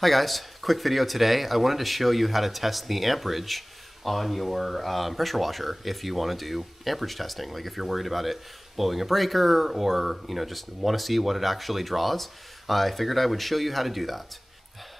Hi guys, quick video today. I wanted to show you how to test the amperage on your um, pressure washer if you want to do amperage testing. Like if you're worried about it blowing a breaker or you know just want to see what it actually draws. I figured I would show you how to do that.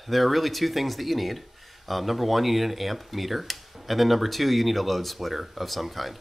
There are really two things that you need. Um, number one, you need an amp meter. And then number two, you need a load splitter of some kind.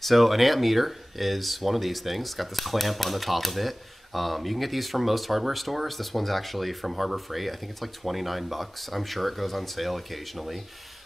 So an amp meter is one of these things. It's got this clamp on the top of it. Um, you can get these from most hardware stores. This one's actually from Harbor Freight. I think it's like 29 bucks. I'm sure it goes on sale occasionally.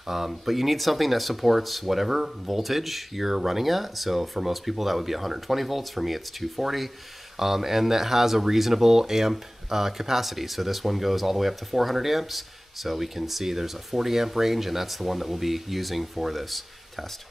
Um, but you need something that supports whatever voltage you're running at. So for most people, that would be 120 volts. For me, it's 240. Um, and that has a reasonable amp uh, capacity. So this one goes all the way up to 400 amps. So we can see there's a 40 amp range, and that's the one that we'll be using for this test.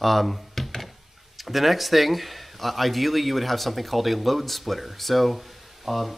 Um, the next thing, uh, ideally, you would have something called a load splitter. So um,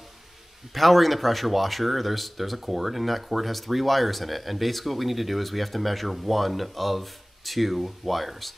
powering the pressure washer, there's there's a cord, and that cord has three wires in it. And basically, what we need to do is we have to measure one of two wires.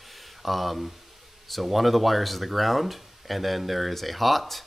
Um, so one of the wires is the ground, and then there is a hot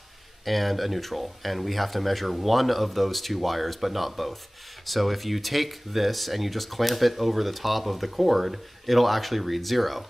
and a neutral, and we have to measure one of those two wires, but not both. So if you take this and you just clamp it over the top of the cord, it'll actually read zero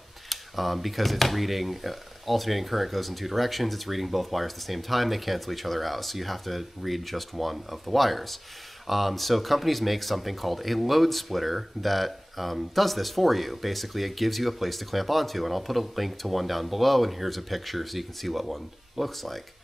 um, because it's reading. Uh, alternating current goes in two directions. It's reading both wires at the same time. They cancel each other out. So you have to read just one of the wires. Um, so companies make something called a load splitter that um, does this for you. Basically, it gives you a place to clamp onto. And I'll put a link to one down below. And here's a picture so you can see what one looks like.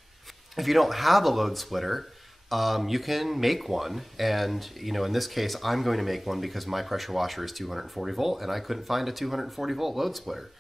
If you don't have a load splitter, um, you can make one. And, you know, in this case, I'm going to make one because my pressure washer is 240 volt and I couldn't find a 240 volt load splitter.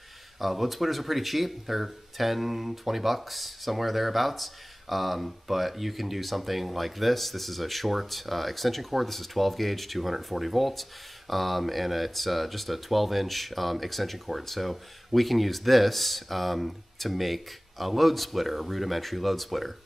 Uh, load splitters are pretty cheap. They're 10, 20 bucks, somewhere thereabouts. Um, but you can do something like this. This is a short uh, extension cord. This is 12 gauge, 240 volts. Um, and it's uh, just a 12 inch um, extension cord. So we can use this um, to make a load splitter, a rudimentary load splitter.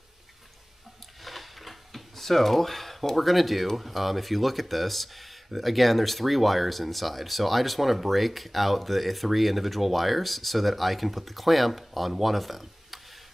So what we're going to do, um, if you look at this, again, there's three wires inside. So I just want to break out the three individual wires so that I can put the clamp on one of them,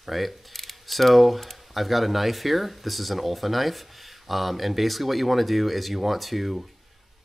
right? So I've got a knife here. This is an Olfa knife. Um, and basically what you want to do is you want to,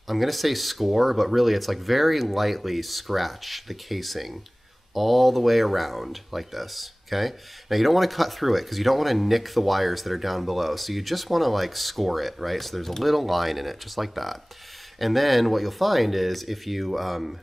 I'm going to say score, but really it's like very lightly scratch the casing all the way around like this. Okay. Now you don't want to cut through it because you don't want to nick the wires that are down below. So you just want to like score it, right? So there's a little line in it, just like that. And then what you'll find is if you um,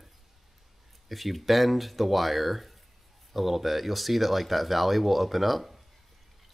if you bend the wire a little bit, you'll see that like that valley will open up,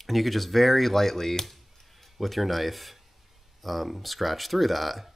and you could just very lightly with your knife um, scratch through that.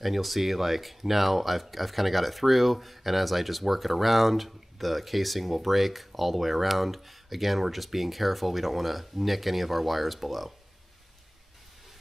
and you'll see like now I've, I've kind of got it through. And as I just work it around the casing will break all the way around. Again we're just being careful. We don't want to nick any of our wires below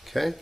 okay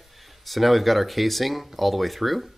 so now we've got our casing all the way through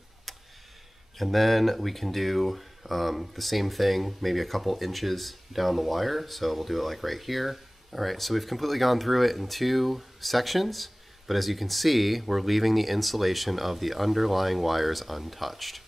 and then we can do um, the same thing maybe a couple inches down the wire so we'll do it like right here all right so we've completely gone through it in two sections but as you can see, we're leaving the insulation of the underlying wires untouched.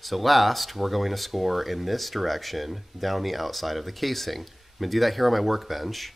So last, we're going to score in this direction down the outside of the casing. I'm to do that here on my workbench.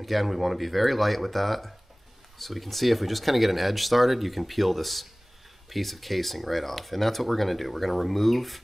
Again, we want to be very light with that. So we can see if we just kind of get an edge started, you can peel this piece of casing right off. And that's what we're going to do. We're going to remove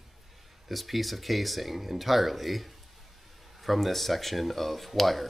this piece of casing entirely from this section of wire.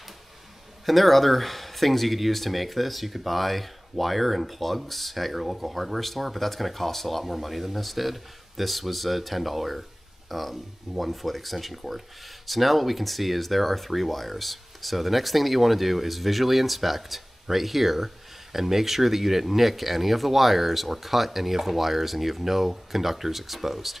And there are other things you could use to make this. You could buy wire and plugs at your local hardware store, but that's going to cost a lot more money than this did. This was a $10 um, one foot extension cord. So now what we can see is there are three wires. So the next thing that you want to do is visually inspect right here and make sure that you didn't nick any of the wires or cut any of the wires and you have no conductors exposed.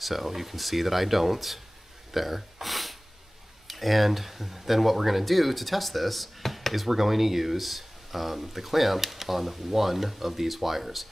So you can see that I don't there. And then what we're going to do to test this is we're going to use um, the clamp on one of these wires.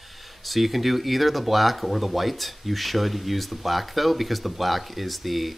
So you can do either the black or the white. You should use the black though because the black is the,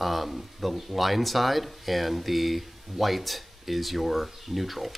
um, the line side and the white is your neutral.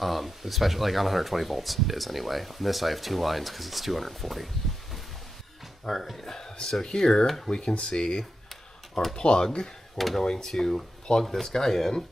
Um, especially like on 120 volts it is anyway. On this I have two lines because it's 240. All right, so here we can see our plug we're going to plug this guy in.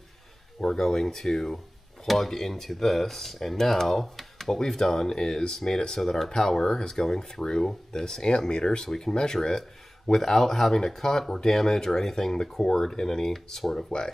We're going to plug into this. And now what we've done is made it so that our power is going through this amp meter so we can measure it without having to cut or damage or anything the cord in any sort of way.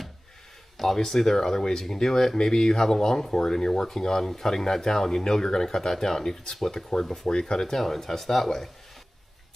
Obviously, there are other ways you can do it. Maybe you have a long cord and you're working on cutting that down. You know you're going to cut that down. You could split the cord before you cut it down and test that way.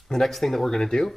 The next thing that we're going to do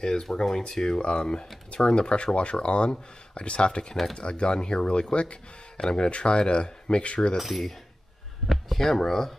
is we're going to um, turn the pressure washer on. I just have to connect a gun here really quick and I'm going to try to make sure that the camera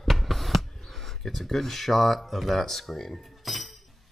gets a good shot of that screen.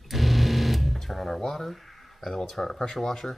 Turn on our water and then we'll turn on our pressure washer.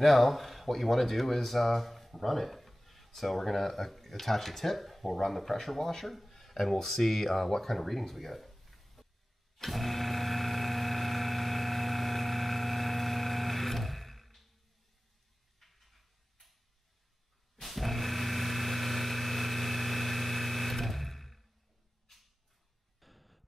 Now, what you want to do is uh, run it. So we're going to uh, attach a tip, we'll run the pressure washer, and we'll see uh, what kind of readings we get.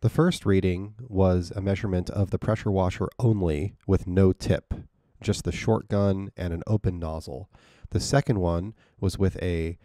The first reading was a measurement of the pressure washer only with no tip, just the short gun and an open nozzle. The second one was with a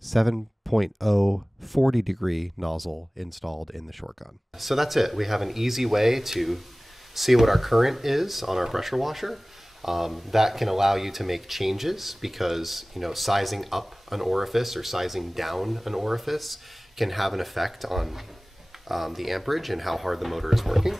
7.0 40 degree nozzle installed in the short gun. So that's it. We have an easy way to see what our current is on our pressure washer. Um, that can allow you to make changes because you know sizing up an orifice or sizing down an orifice can have an effect on um, the amperage and how hard the motor is working.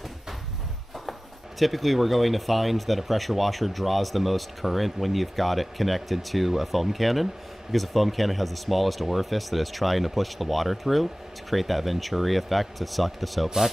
Typically, we're going to find that a pressure washer draws the most current when you've got it connected to a foam cannon because a foam cannon has the smallest orifice that is trying to push the water through to create that Venturi effect to suck the soap up.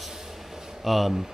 Um,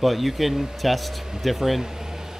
but you can test different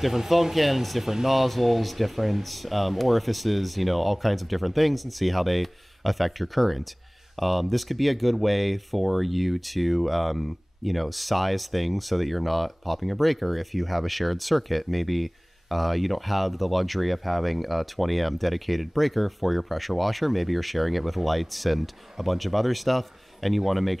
different foam cannons, different nozzles, different um, orifices, you know, all kinds of different things and see how they affect your current. Um, this could be a good way for you to, um, you know, size things so that you're not popping a breaker if you have a shared circuit. Maybe uh, you don't have the luxury of having a 20 amp dedicated breaker for your pressure washer. Maybe you're sharing it with lights and a bunch of other stuff, and you want to make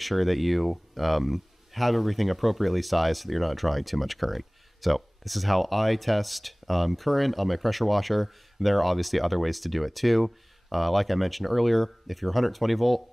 sure that you um, have everything appropriately sized so that you're not drawing too much current. So this is how I test um, current on my pressure washer. There are obviously other ways to do it too. Uh, like I mentioned earlier, if you're 120 volt,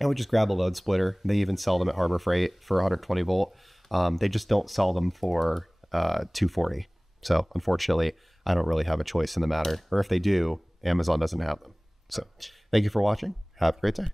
I would just grab a load splitter. They even sell them at Harbor Freight for 120 volt. Um, they just don't sell them for uh, 240. So unfortunately, I don't really have a choice in the matter. Or if they do, Amazon doesn't have them. So thank you for watching. Have a great day.